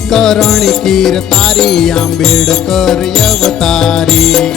કરણ કીર તારી આંબેડકર અવતારી.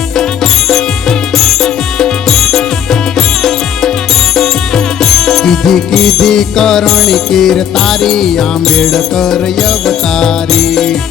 કીધી કીધી કરણ કીર તારી આંબેડકર અવતારી.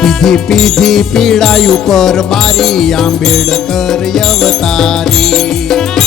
પીધી પીધી પીડાયું પર બારી આંબેડકર અવતારી.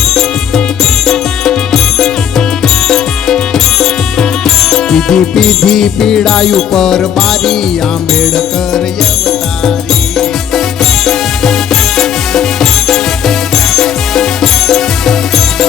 પીધી પીધી પીડાયું પર બારી આંબેડકર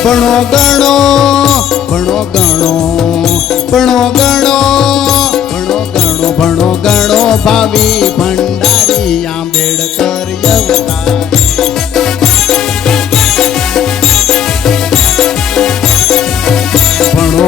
ભણો ગણો ભણો ગણો ભણો ગણો ભણો ગણો ભણો ગણો ભાવિ.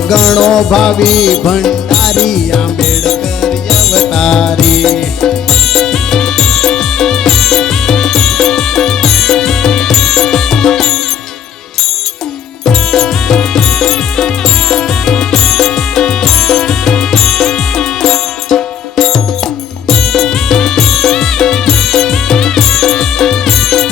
ગણો ભાવી ભંડારી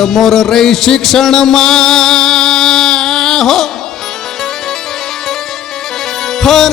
શિરમોર રહી શિક્ષણમાં, હો. હર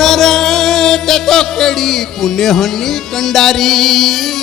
તે તો કેડી પુણ્યહની કંડારી.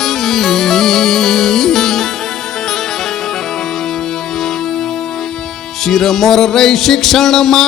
શિરમોર રહી શિક્ષણમાં,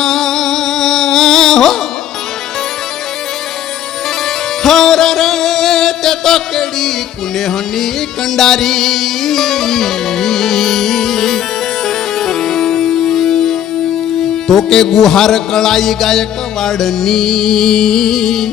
હો. હર રે તે તો કેડી પુણ્યહની કંડારી. તો કે ગુહાર કળાઈ ગાયક વાડની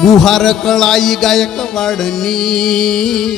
ગુહાર કળાઈ ગાયક વાડની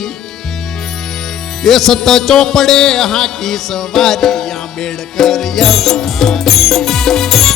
એ સત ચોપડે હાકી સવારી આંબેડકર બેડ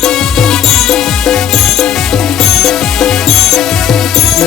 એ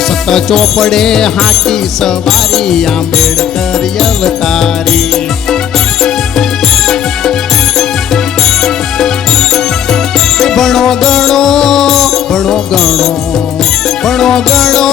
સત ચોપડે હાકી સવારી આંબેડકર અવતારી. ભણો ગણો ભણો ગણો ભણો ગણો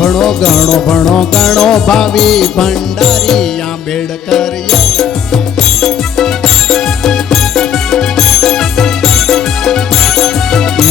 ભણો ગણો ભણો ગણો, ભાવી ભંડારી આંબેડકર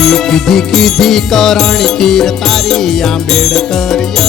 કીધી કીધી કરણ કીર તારી આંબેડકર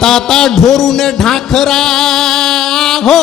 પાણી પીતા તા ઢોરું ને ઢાખરા, હો.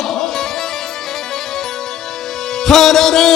હર રે,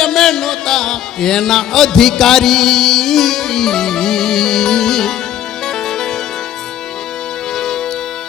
અમે નોતા એના અધિકારી.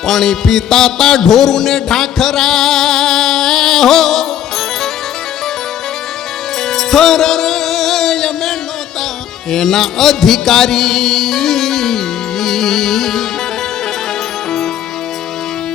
પાણી પીતા તા ઢોરું ને ઢાખરા, હો. હર રે, અમે નોતા એના અધિકારી.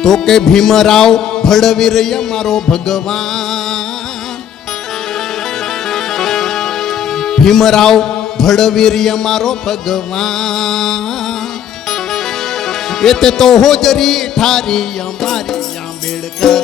તો કે ભીમરાવ ભડવીર મારો ભગવાન. ભીમરાવ ભડવીર મારો ભગવાન. એ તે તો હોજરી ઠારી અમારી આંબેડકર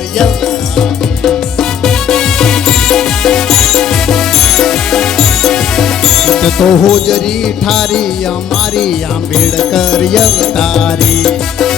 તે તો હોજરી ઠારી અમારી આંબેડકર અવતારી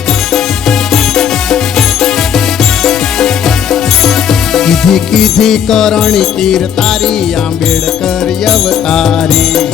કીધી કીધી કરણી કીર તારી આંબેડકર અવતારી.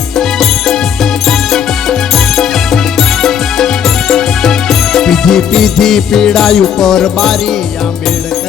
પીધી પીધી પીડાયું પર બારી આંબેડકર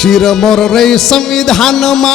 શિરમોર રહી સંવિધાનમાં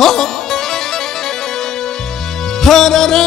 હો હર રે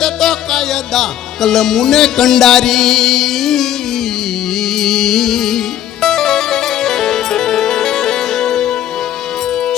તે તો કાયદા કલમુને કંડારી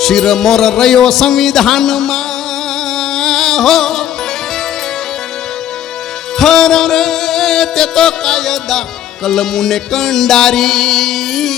શિરમોર રહ્યો સંવિધાનમાં હો હર રે તે તો કાયદા કલમુને કંડારી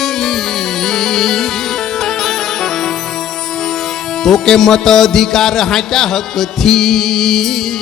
તો કે મત અધિકાર હાચા હકથી.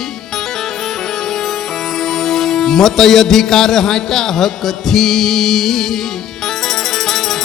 મત અધિકાર હાચા હકથી.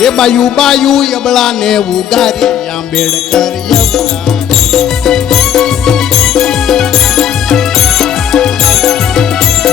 એ બાયુ બાયુ યબળાને ઉગારી આંબેડકર યબળા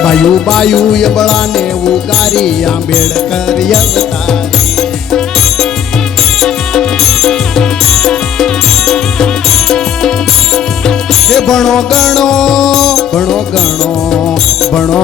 બાયુ બાયુ યબળાને ઉગારી આંબેડકર અવતારી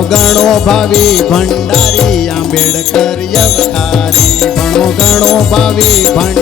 ભણો ભાવી ભંડારી આંબેડકર અવતારી ભણો ઘણો ભાવી ભંડારી.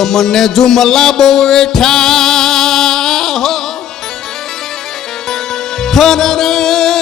ઝુલમ ને જુમલા બહુ વેઠા હો હર રે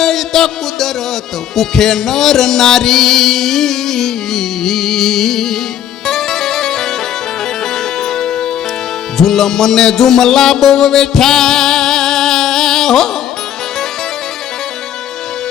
ઈ તો કુદરત કુખે નર નારી ઝુલમ ને જુમલા બહુ વેઠા હો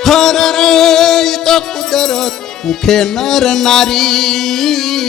હર રે ઈ તો કુદરત કુખે નર નારી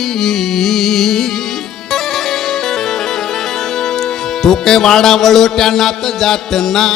તો વાડા વળોટ્યા નાત જાતના.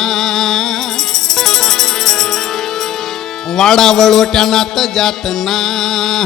વાડા વળોટ્યા નાત જાતના.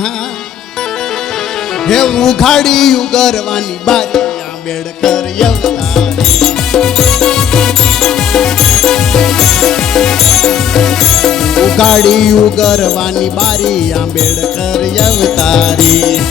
હે ઉઘાડી ઉગરવાની બારી આંબેડકર ઉગાડી ઉગરવાની બારી આંબેડકર અવતારી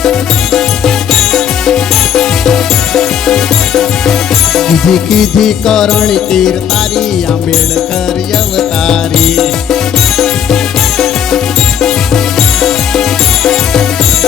કીધી કીધી કરણ કીર્તારી આંબેડકર અવતારી.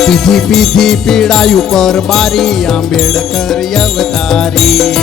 પીધી પીધી પીડાયું પર બારી, આંબેડકર અવતારી.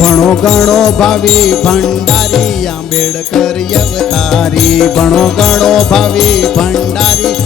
ભણો ગણો ભાવી ભંડારી, આંબેડકર અવતારી. ભણો ગણો ભાવી ભંડારી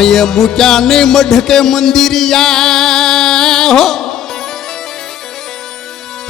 માય મૂક્યા ને મઢકે મંદિરિયા, હો.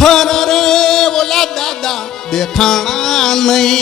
હર રે બોલા, દાદા, દેખાણા નહીં.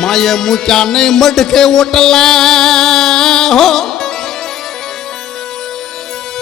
માએ મૂક્યા નહીં મઢકે ઓટલા, હો.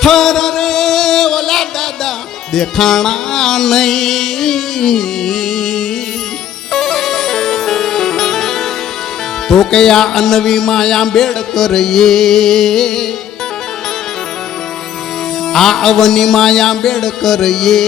હર રે ઓલા દાદા, દેખાણા નહીં. તો કે આ અનવી માયા બેડ કરીએ. આ અવની માયા બેડ કરીએ.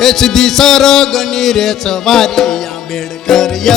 એ સીધી સરગની રે સવારી આ બેડ કરીએ.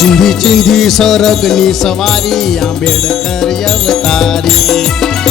ચિંધી ચિંધી સરગની સવારી આ બેડ કરી અવતારી.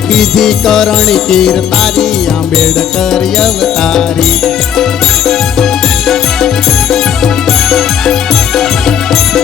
કીધી કરણ કીર તારી આંબેડકર અવતારી.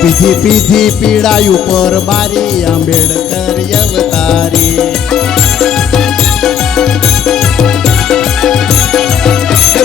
પીધી પીધી પીડાયું પર બારી આંબેડકર અવતારી.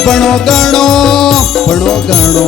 ભણો ગણો ભણો ગણો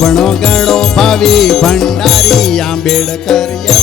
ભણો ગણો ભાવી ભંડારી આંબેડકર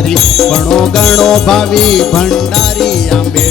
અવતારી ભણો ગણો ભાવી ભંડારી આંબેડકર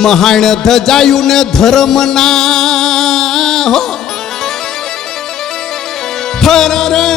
ધમહાણ ધજાયું ને ધર્મના, હો. હર રે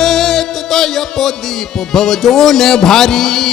તું યપો દીપ ભવજો ને ભારી.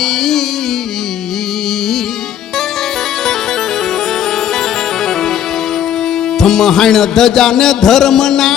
મહાણ ધજા ને ધર્મના,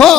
હો.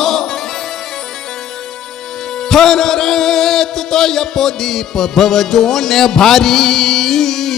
હર રે તું તો યપો દીપ ભવજો ને ભારી.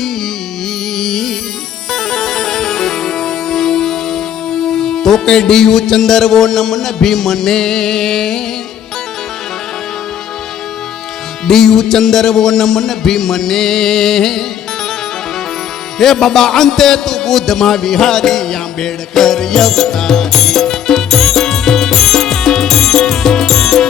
તો કે ડીયુ ચંદરવો નમન ભીમને ડીયુ ચંદરવો નમન ભીમને હે બાબા અંતે તું બુદ્ધમાં વિહારી આંબેડકર અવતારી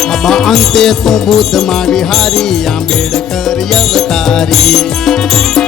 બાબા અંતે તું બુદ્ધમાં વિહારી આંબેડકર અવતારી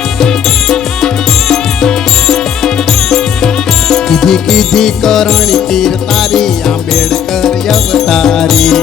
કીધી કીધી કરણ તીર તારી આંબેડકર અવતારી.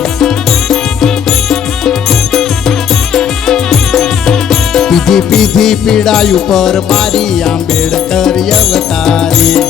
પીધી પીધી પીડાયું પર મારી આંબેડકર અવતારી.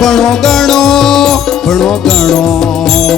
ભણો ગણો ભણો ગણો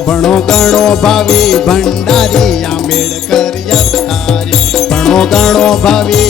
ભણો ગણો ભાવી ભંડારી આંબેડકર અવતારી. ભણો ગણો ભાવિ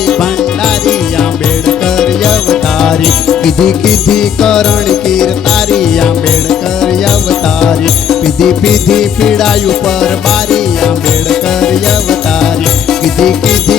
કીધી કીધી કરણ કીર તારી આંબેડકર અવતારી. પીધી પીધી પીડાયું પર બારી આંબેડકર અવતારી. કીધી કીધી